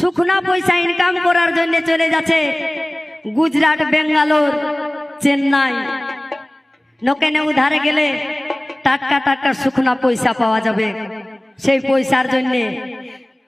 শুকনা পয়সা ইনকাম করার জন্য চলে যাচ্ছে গুজরাট বেঙ্গালোর চেন্নাই। নকেনে উধারে গেলে টাটকা টাটকা শুকনা পয়সা পাওয়া যাবে। সেই পয়সার জন্য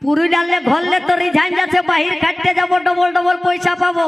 পুরী ডাললে ঘরলে তো রিঝাইন যাচ্ছে, বাহির খাটতে যাব, ডবল ডবল পয়সা পাবো।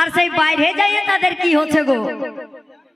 আর সেই বাইরে যাইয়ে তাদের কি হচ্ছে গো?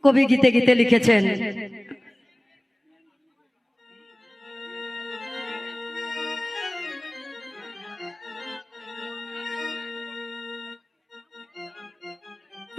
কবি গীতে গীতে লিখেছেন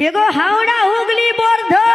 এগো হাওড়া হুগলি বর্ধমান।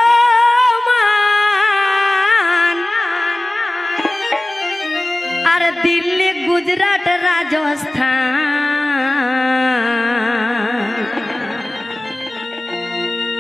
আর দিল্লি গুজরাট রাজস্থান।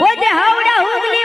ওই যে হাওড়া হুগলি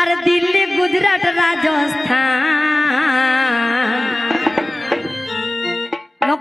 আর দিল্লি গুজরাট রাজস্থান।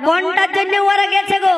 কোনটার জন্য ওরা গেছে গো।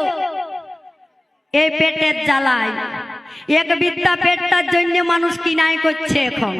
এই পেটের জ্বালায়। এক বিদ্যা পেটটার জন্য মানুষ কিনাই করছে এখন।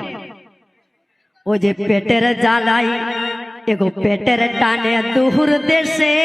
ও যে পেটের জ্বালাই এগো পেটের টানে দুহুর দেশে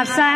আসা।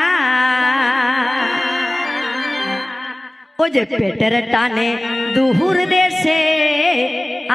ও যে পেটের টানে দুহুর দেশে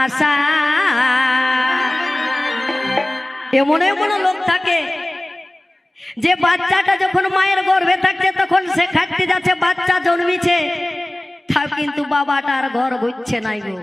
আসা। এমন এমন লোক থাকে যে বাচ্চাটা যখন মায়ের গর্ভে থাকছে, তখন সে খাটতে যাচ্ছে, বাচ্চা জন্মিছে। তাও কিন্তু বাবাটার ঘর বুঝছে নাই গো।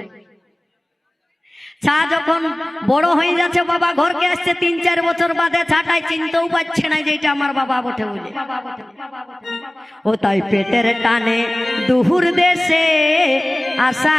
চা যখন বড় হয়ে যাচ্ছে, বাবা ঘরকে আসছে, তিন চার বছর বাদে ছাটাই চিনতেও পারছে না যে এটা আমার বাবা বটে বলে। ও তাই পেটের টানে দুহুর দেশে আসা।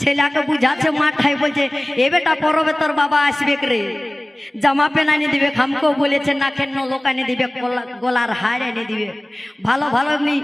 ছেলেকে বুঝাচ্ছে মাঠায় বলছে, এ বেটা পরবে তোর বাবা আসবে রে? জামা প্যান্ট এনে দিবে খামকেও বলেছে, নাকের নলক এনে দিবে, গলা- গলার হার এনে দিবে। ভালো ভালো এমনি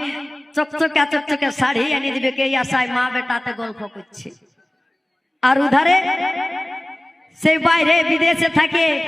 চকচকে চকচকে শাড়ি এনে দিবে কে আশায় মা বেটাতে গল্প করছে। আর উধারে সেই বাইরে বিদেশে থাকে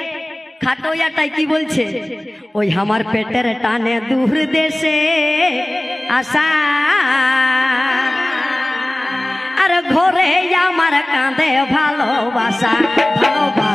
খাটোয়াটাই কি বলছে? ওই আমার পেটের টানে দূর দেশে আসা আর ঘরে আমার কাঁদে ভালোবাসা ভালোবাসা।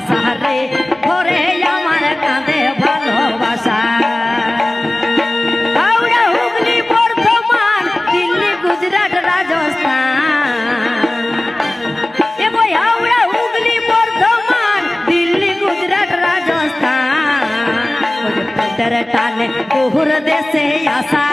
পেটের টানে দুহুর দেশে আসা।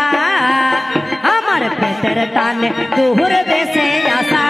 আমার পেটের টানে দুহুর দেশে আসা।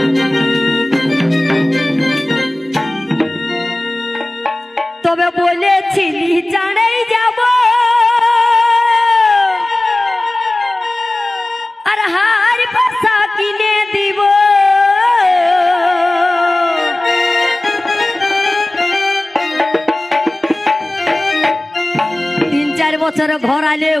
বছর ঘর আলেও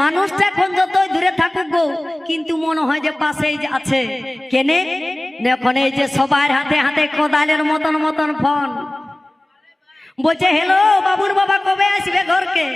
মানুষটা এখন যতই দূরে থাকুক কিন্তু মনে হয় যে পাশেই আছে। কেনে? এখন এই যে সবার হাতে হাতে কোদালের মতন মতন ফোন। বলছে হ্যালো বাবুর বাবা কবে আসবে ঘরকে?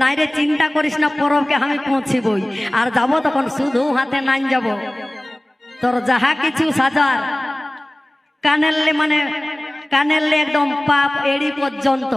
নাই রে, চিন্তা করিস না, পরবকে আমি পৌঁছিবই। আর যাব তখন শুধু হাতে নাইন যাব। তোর যাহা কিছু সাজার কানেরলে মানে কানেরলে একদম পাপ এড়ি পর্যন্ত।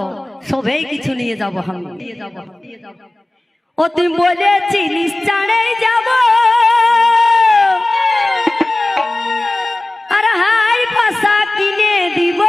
সবেই কিছু নিয়ে যাব আমি। ও তুই বলেছি নিশ্চয় যাব। আর হাই পাশা কিনে দিব।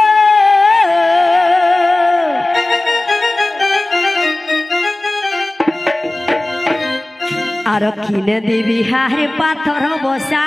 আর কিনে দিবি হারে পাথর বসা।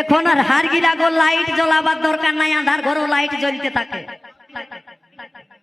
এখন আর হার গিরা গো লাইট জ্বলাবার দরকার নাই, আধার ঘরও লাইট জ্বলতে থাকে।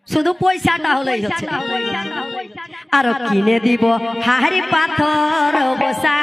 শুধু পয়সাটা হলেই হচ্ছে। আর কিনে দিব হাড়ি পাথর বসা।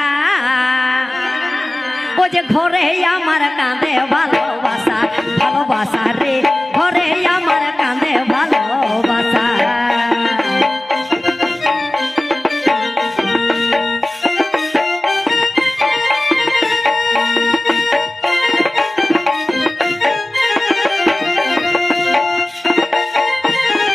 ও যে ঘরে আমার কাঁদে ভালোবাসা ভালোবাসা রে ঘরে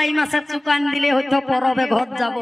আটাই মাসের চুকান দিলে হয়তো পরবে ঘর যাব।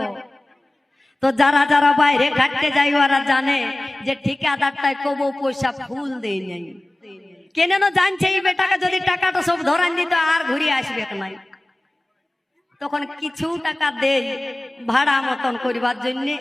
তো যারা যারা বাইরে ঘাটতে যাই ওরা জানে যে ঠিকাদারটাই কবো পয়সা ফুল দেয় নাই। কেন না জানছে এই বেটাকে যদি টাকাটা সব ধরান দিত, আর ঘুরে আসবে নাই তখন কিছু টাকা দেই ভাড়া মতন করিবার জন্যে,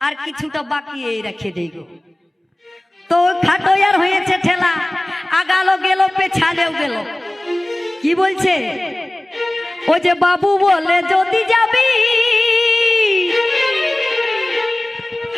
আর কিছুটা বাকি এই রেখে দেই গো। তো খাটো আর হয়েছে ঠেলা, আগালো গেল, পেছালেও গেল। কি বলছে? ও যে বাবু বলে যদি যাবি,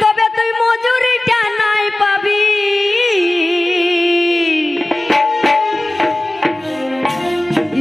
তবে তুই মজুরিটা নাই পাবি।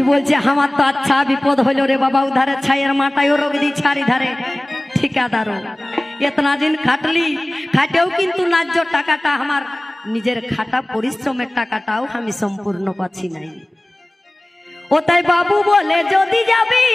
বলছে, আমার তো আচ্ছা বিপদ হইল রে বাবা উধারে ছাইয়ের মাটায় রোগ দি ছাড়ি ধারে। ঠিকাদারও, এতনা দিন খাটলি, খাটেও কিন্তু ন্যায্য টাকাটা আমার নিজের খাটা, পরিশ্রমের টাকাটাও আমি সম্পূর্ণ পাচ্ছি নাই। ও তাই বাবু বলে যদি যাবি?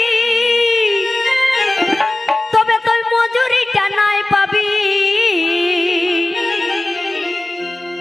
তবে তুই মজুরিটা নাই পাবি।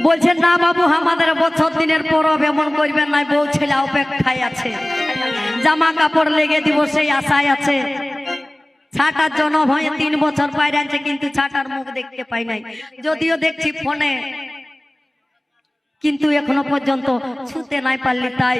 বলছে না বাবু, আমাদের বছর দিনের পরব এমন করবেন নাই বউ ছেলে অপেক্ষায় আছে। জামা কাপড় লেগে দিব, সেই আশায় আছে। ছাটার জন্য হয়ে তিন বছর বাইরে আছে কিন্তু ছাটার মুখ দেখতে পাই নাই। যদিও দেখছি ফোনে কিন্তু এখনও পর্যন্ত ছুতে নাই পারলি তাই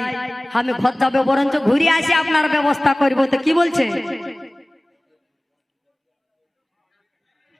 আমি ঘর যাবে বরঞ্চ ঘুরে আসি, আপনার ব্যবস্থা করব তো কি বলছে?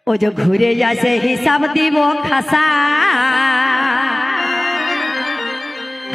ও যে ঘুরে আসে হিসাব দিব খাসা।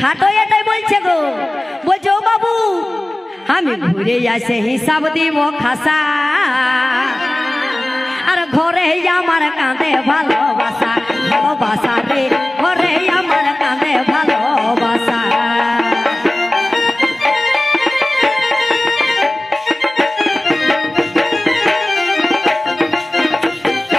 খাটো এটাই বলছে গো। বলছো বাবু, আমি ঘুরে আসে হিসাব দিব খাসা। আর ঘরে আমার কাঁদে ভালোবাসা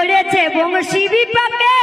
পড়েছে বংশী বিপাকে।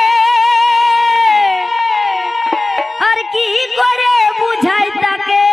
আর কি করে বুঝাই তাকে?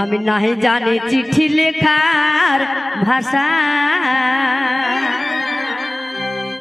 আমি নাহি জানি চিঠি লেখার ভাষা।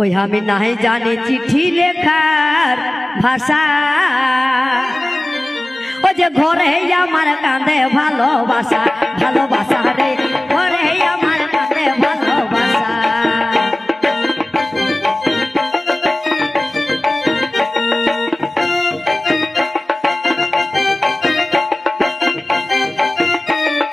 ওই আমি নাহি জানি চিঠি লেখার ভাষা। ও যে ঘরে আমার কাঁদে ভালোবাসা ভালোবাসা রে।